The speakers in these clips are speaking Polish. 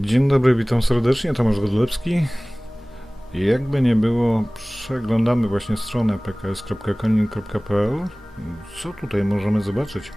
Dzień dobry, witam serdecznie, Tomasz Godlewski. Jakby nie było, przeglądamy właśnie stronę pks.konin.pl. Co tutaj możemy zobaczyć?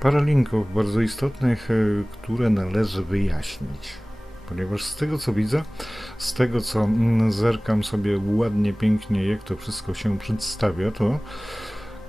Parę linków bardzo istotnych, e, które należy wyjaśnić. Ponieważ z tego co widzę, z tego co mm, zerkam sobie ładnie, pięknie, jak to wszystko się przedstawia, to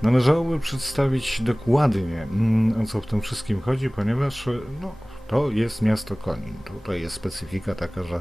należałoby przedstawić dokładnie, mm, o co w tym wszystkim chodzi, ponieważ e, no, to jest miasto Konin. Tutaj jest specyfika taka, że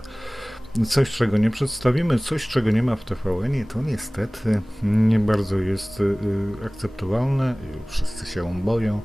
coś, czego nie przedstawimy, coś, czego nie ma w tvn to niestety nie bardzo jest y, akceptowalne. Wszyscy się boją,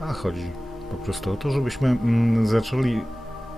a chodzi po prostu o to, żebyśmy mm, zaczęli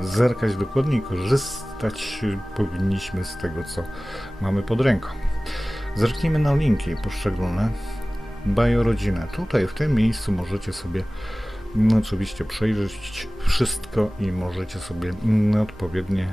zerkać dokładniej, korzystać powinniśmy z tego, co mamy pod ręką. Zerknijmy na linki poszczególne. Biorodzinę. Tutaj w tym miejscu możecie sobie oczywiście przejrzeć wszystko i możecie sobie odpowiednie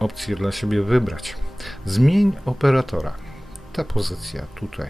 opcje dla siebie wybrać. Zmień operatora. Ta pozycja tutaj.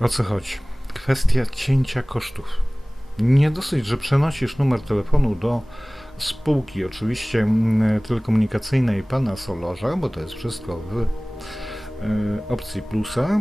O co chodzi? Kwestia cięcia kosztów. Nie dosyć, że przenosisz numer telefonu do spółki, oczywiście mm, telekomunikacyjnej pana Solorza, bo to jest wszystko w e, opcji plusa,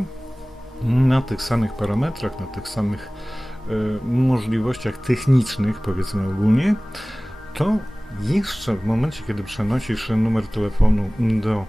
na tych samych parametrach, na tych samych możliwościach technicznych, powiedzmy ogólnie, to jeszcze w momencie, kiedy przenosisz numer telefonu do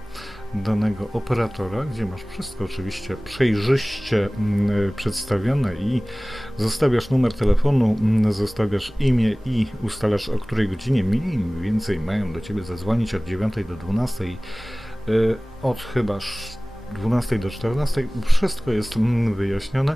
danego operatora, gdzie masz wszystko oczywiście przejrzyście mm, przedstawione i zostawiasz numer telefonu, mm, zostawiasz imię i ustalasz o której godzinie mniej więcej mają do ciebie zadzwonić od 9 do 12 y, od chyba 12 do 14 wszystko jest mm, wyjaśnione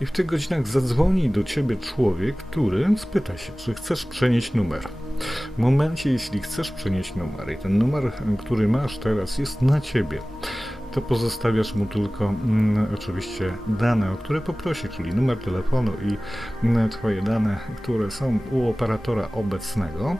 i w tych godzinach zadzwoni do ciebie człowiek, który spyta się, czy chcesz przenieść numer. W momencie, jeśli chcesz przenieść numer i ten numer, który masz teraz jest na ciebie, to pozostawiasz mu tylko mm, oczywiście dane, o które poprosi, czyli numer telefonu i mm, twoje dane, które są u operatora obecnego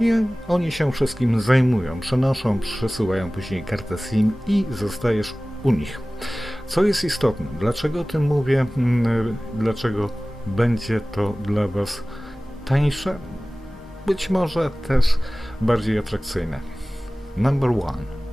i oni się wszystkim zajmują, przenoszą, przesyłają później kartę SIM i zostajesz u nich. Co jest istotne? Dlaczego o tym mówię? Mm, dlaczego będzie to dla Was tańsze? Być może też bardziej atrakcyjne. Number one.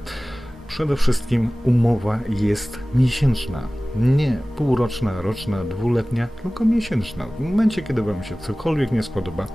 Przede wszystkim umowa jest miesięczna. Nie półroczna, roczna, dwuletnia, tylko miesięczna. W momencie, kiedy Wam się cokolwiek nie spodoba,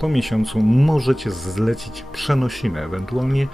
po miesiącu możecie zlecić przenosiny, ewentualnie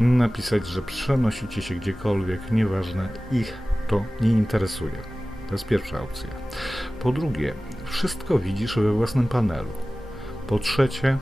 napisać, że przenosicie się gdziekolwiek, nieważne, ich to nie interesuje. To jest pierwsza opcja. Po drugie, wszystko widzisz we własnym panelu. Po trzecie,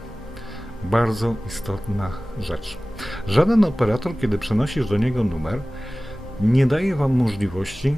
bardzo istotna rzecz. Żaden operator, kiedy przenosisz do niego numer, nie daje Wam możliwości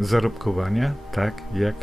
zarobkowania tak jak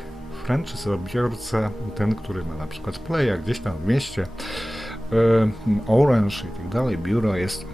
franchise'obiorca, ten, który ma na przykład Playa gdzieś tam w mieście, e, Orange i tak dalej, biuro jest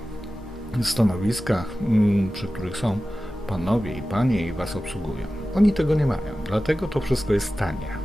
stanowiska, mm, przy których są panowie i panie i was obsługują. Oni tego nie mają, dlatego to wszystko jest tanie.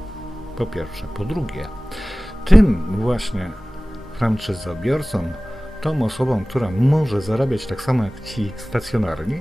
Po pierwsze. Po drugie, tym właśnie franczyzobiorcom, tą osobą, która może zarabiać tak samo jak ci stacjonarni,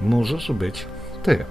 możesz być ty.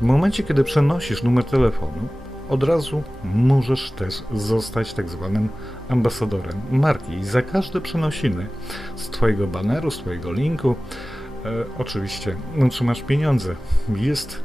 W momencie, kiedy przenosisz numer telefonu, od razu możesz też zostać tak zwanym ambasadorem marki i za każde przenosiny z Twojego baneru, z Twojego linku, e, oczywiście otrzymasz pieniądze. Jest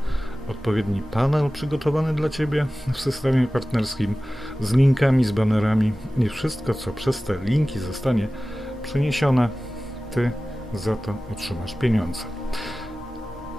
odpowiedni panel przygotowany dla Ciebie w systemie partnerskim z linkami, z banerami i wszystko, co przez te linki zostanie przeniesione, Ty za to otrzymasz pieniądze.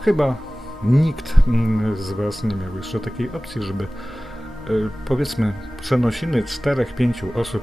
Chyba nikt mm, z Was nie miał jeszcze takiej opcji, żeby e, powiedzmy przenosiny 4-5 osób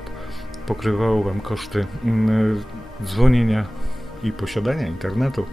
pokrywało Wam koszty mm, dzwonienia i posiadania internetu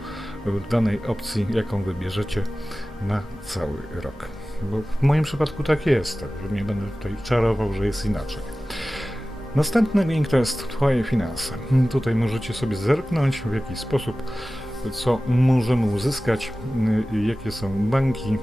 w danej opcji, jaką wybierzecie na cały rok. Bo w moim przypadku tak jest, także nie będę tutaj czarował, że jest inaczej. Następny link to jest Twoje finanse. Tutaj możecie sobie zerknąć, w jaki sposób, co możemy uzyskać, jakie są banki,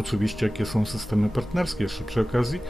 oczywiście jakie są systemy partnerskie jeszcze przy okazji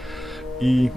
i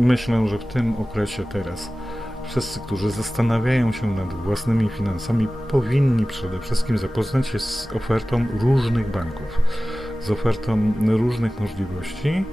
myślę, że w tym okresie teraz Wszyscy, którzy zastanawiają się nad własnymi finansami, powinni przede wszystkim zapoznać się z ofertą różnych banków, z ofertą różnych możliwości,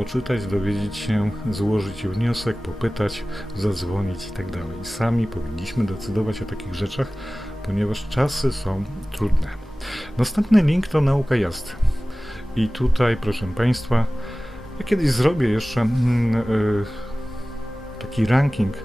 poczytać, dowiedzieć się, złożyć wniosek, popytać, zadzwonić itd. I sami powinniśmy decydować o takich rzeczach, ponieważ czasy są trudne. Następny link to nauka jazdy. I tutaj, proszę Państwa, ja kiedyś zrobię jeszcze mm, y, taki ranking, y,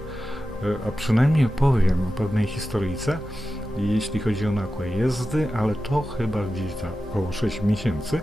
a przynajmniej opowiem o pewnej historyjce, jeśli chodzi o naukę jazdy, ale to chyba gdzieś za około 6 miesięcy.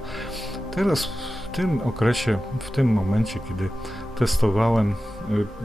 Teraz w tym okresie, w tym momencie, kiedy testowałem y,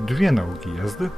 dwie nauki jazdy,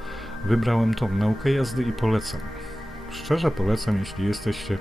wybrałem tą naukę jazdy i polecam. Szczerze polecam, jeśli jesteście, y,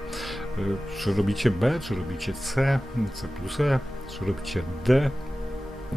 czy robicie B, czy robicie C, C plus E, czy robicie D,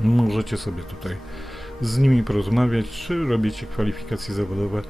możecie sobie tutaj z nimi porozmawiać, czy robicie kwalifikacje zawodowe.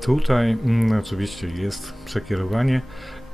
Tutaj mm, oczywiście jest przekierowanie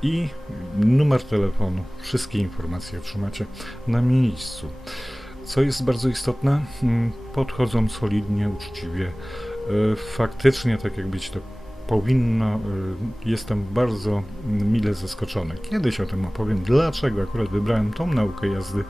i numer telefonu. Wszystkie informacje otrzymacie na miejscu. Co jest bardzo istotne, mm, podchodzą solidnie, uczciwie. Y, Faktycznie, tak jak być to powinno, y, jestem bardzo mile zaskoczony. Kiedyś o tym opowiem, dlaczego akurat wybrałem tą naukę jazdy,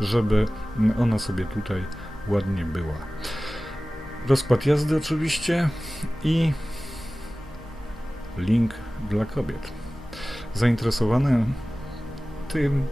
żeby mm, ona sobie tutaj ładnie była. Rozkład jazdy oczywiście i link dla kobiet. Zainteresowane tym,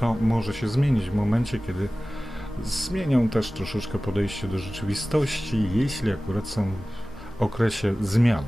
co może się zmienić w momencie, kiedy zmienią też troszeczkę podejście do rzeczywistości, jeśli akurat są w okresie zmian.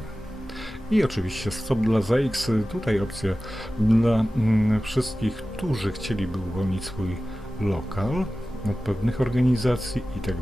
I oczywiście stop dla ZX, tutaj opcja dla mm, wszystkich, którzy chcieliby uwolnić swój lokal od pewnych organizacji i tak.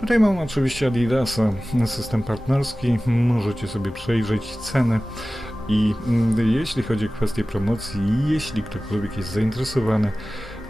Tutaj mam oczywiście Adidasa, system partnerski, możecie sobie przejrzeć ceny i mm, jeśli chodzi o kwestie promocji, jeśli ktokolwiek jest zainteresowany,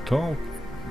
to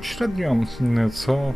średnio mm, co,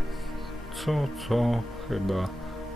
co, co chyba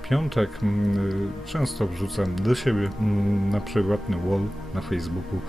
piątek mm, często wrzucam do siebie na prywatny wall na Facebooku.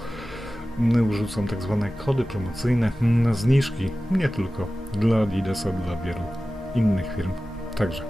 Wrzucam tak zwane kody promocyjne na zniżki, nie tylko dla Adidasa, dla wielu innych firm także.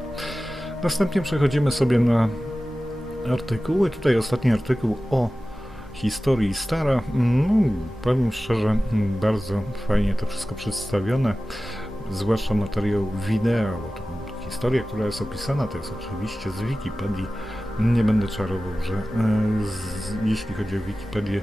Następnie przechodzimy sobie na artykuły. Tutaj ostatni artykuł o historii Stara. No, powiem szczerze, bardzo fajnie to wszystko przedstawione, zwłaszcza materiał wideo, bo to historia, która jest opisana, to jest oczywiście z Wikipedii. Nie będę czarował, że e, z, jeśli chodzi o Wikipedię,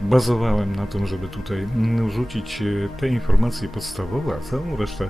bazowałem na tym, żeby tutaj mm, rzucić e, te informacje podstawowe, a całą resztę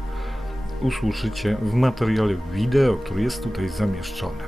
usłyszycie w materiale wideo, który jest tutaj zamieszczony.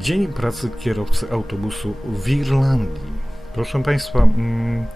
Dzień pracy kierowcy autobusu w Irlandii. Proszę Państwa, mm,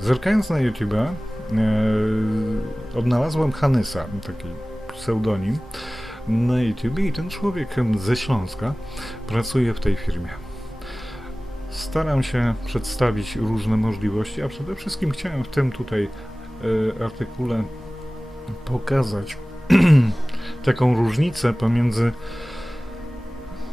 zerkając na YouTube, e, odnalazłem Hanysa, taki pseudonim na YouTube i ten człowiek ze Śląska pracuje w tej firmie. Staram się przedstawić różne możliwości, a przede wszystkim chciałem w tym tutaj e, artykule pokazać taką różnicę pomiędzy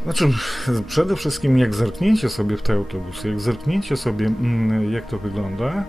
znaczy, przede wszystkim jak zerknięcie sobie w te autobusy, jak zerknięcie sobie, mm, jak to wygląda,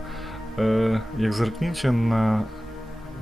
e, jak zerknięcie na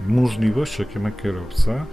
możliwości, jakie ma kierowca,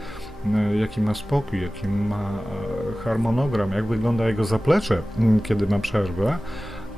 e, jaki ma spokój, jaki ma e, harmonogram, jak wygląda jego zaplecze, mm, kiedy ma przerwę,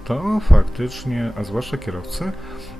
to faktycznie, a zwłaszcza kierowcy,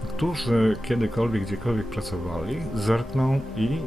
którzy kiedykolwiek, gdziekolwiek pracowali, zerkną i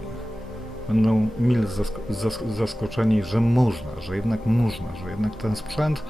będą mile zasko zask zaskoczeni, że można, że jednak można, że jednak ten sprzęt,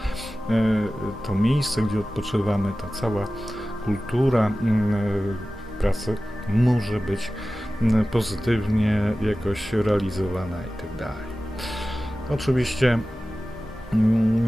e, to miejsce, gdzie odpoczywamy, ta cała kultura mm, pracy może być pozytywnie jakoś realizowana i tak dalej. Oczywiście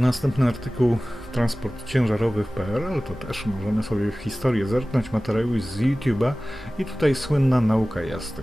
następny artykuł transport ciężarowy w PRL, to też możemy sobie w historię zerknąć materiały z YouTube'a i tutaj słynna nauka jazdy,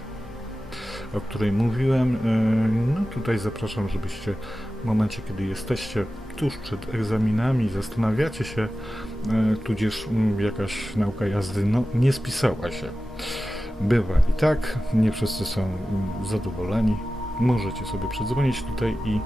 o której mówiłem. E, no tutaj zapraszam, żebyście w momencie, kiedy jesteście tuż przed egzaminami, zastanawiacie się, e, tudzież mm, jakaś nauka jazdy no, nie spisała się. Bywa i tak, nie wszyscy są mm, zadowoleni. Możecie sobie przedzwonić tutaj i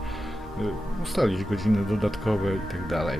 ustalić godziny dodatkowe i tak dalej.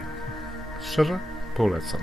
Szczerze? Polecam.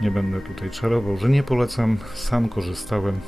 Nie będę tutaj czarował, że nie polecam. Sam korzystałem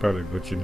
parę godzin.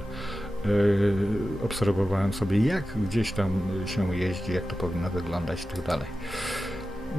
Yy, obserwowałem sobie, jak gdzieś tam się jeździ, jak to powinno wyglądać i tak dalej.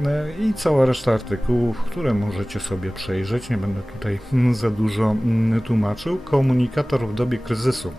e, i cała reszta artykułów, które możecie sobie przejrzeć. Nie będę tutaj za dużo mm, tłumaczył. Komunikator w dobie kryzysu.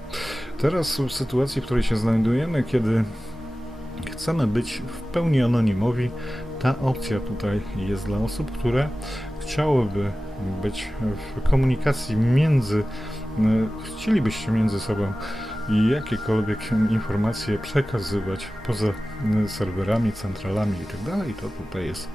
Teraz w sytuacji, w której się znajdujemy, kiedy chcemy być w pełni anonimowi, ta opcja tutaj jest dla osób, które chciałyby być w komunikacji między, e, chcielibyście między sobą jakiekolwiek informacje przekazywać poza serwerami, centralami itd. I to tutaj jest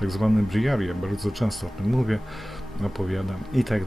tak zwany briaria, bardzo często o tym mówię, opowiadam i tak.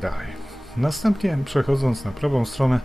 Następnie przechodząc na prawą stronę,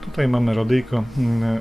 tutaj mamy radyjko,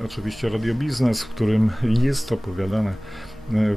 oczywiście Radio Biznes, w którym jest opowiadane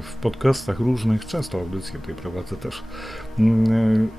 w podcastach różnych, często audycje tutaj prowadzę też,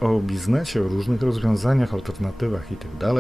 o biznesie, o różnych rozwiązaniach, alternatywach itd.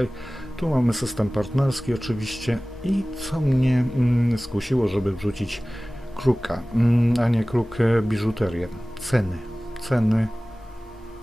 Tu mamy system partnerski oczywiście i co mnie mm, skusiło, żeby wrzucić kruka, mm, a nie kruk biżuterię. Ceny. Ceny.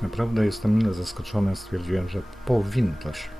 Naprawdę jestem zaskoczony, stwierdziłem, że powinno się.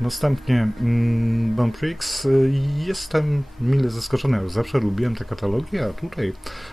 Następnie mm, Bonprix. Jestem mile zaskoczony, ja zawsze lubiłem te katalogi, a tutaj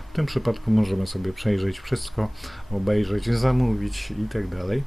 w tym przypadku możemy sobie przejrzeć wszystko, obejrzeć, zamówić i tak dalej.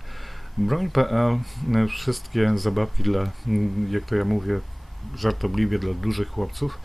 Broń.pl, wszystkie zabawki dla, jak to ja mówię, żartobliwie dla dużych chłopców.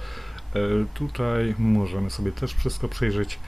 E, tutaj możemy sobie też wszystko przejrzeć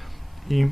i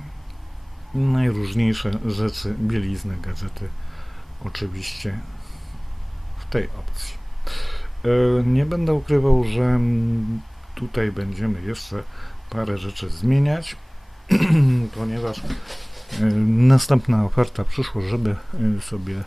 najróżniejsze rzeczy, bielizny, gadżety oczywiście tej opcji. E, nie będę ukrywał, że tutaj będziemy jeszcze parę rzeczy zmieniać, ponieważ e, następna oferta przyszła, żeby sobie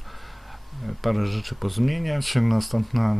parę rzeczy pozmieniać. Następna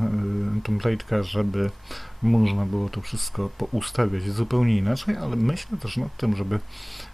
template'ka, żeby można było to wszystko poustawiać zupełnie inaczej, ale myślę też nad tym, żeby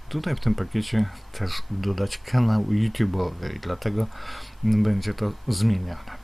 tutaj w tym pakiecie też dodać kanał YouTube'owy i dlatego będzie to zmieniane.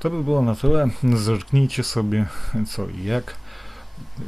To by było na tyle. Zerknijcie sobie co i jak.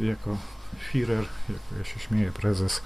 Jako Führer, jak ja się śmieję, prezes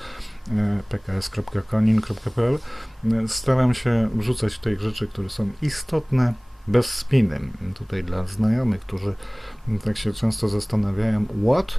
e, pks.konin.pl. E, staram się wrzucać tutaj rzeczy, które są istotne, bez spiny. Tutaj dla znajomych, którzy tak się często zastanawiają, what?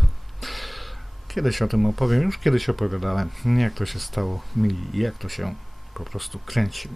Kiedyś o tym opowiem, już kiedyś opowiadałem, jak to się stało i jak to się po prostu kręci.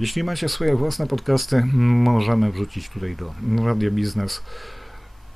Jeśli macie swoje własne podcasty, możemy wrzucić tutaj do Radio Biznes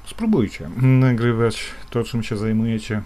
Spróbujcie nagrywać to, czym się zajmujecie.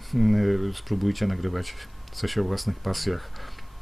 Spróbujcie nagrywać coś o własnych pasjach.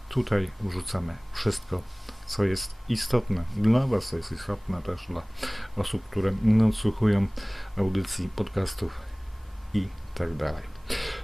Tutaj urzucamy wszystko, co jest istotne dla Was, co jest istotne też dla osób, które odsłuchują audycji, podcastów i tak dalej.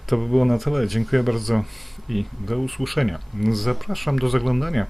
To by było na tyle. Dziękuję bardzo i do usłyszenia. Zapraszam do zaglądania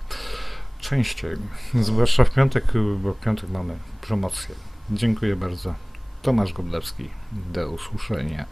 częściej, zwłaszcza w piątek, bo w piątek mamy promocję. Dziękuję bardzo. Tomasz Godlewski. Do usłyszenia.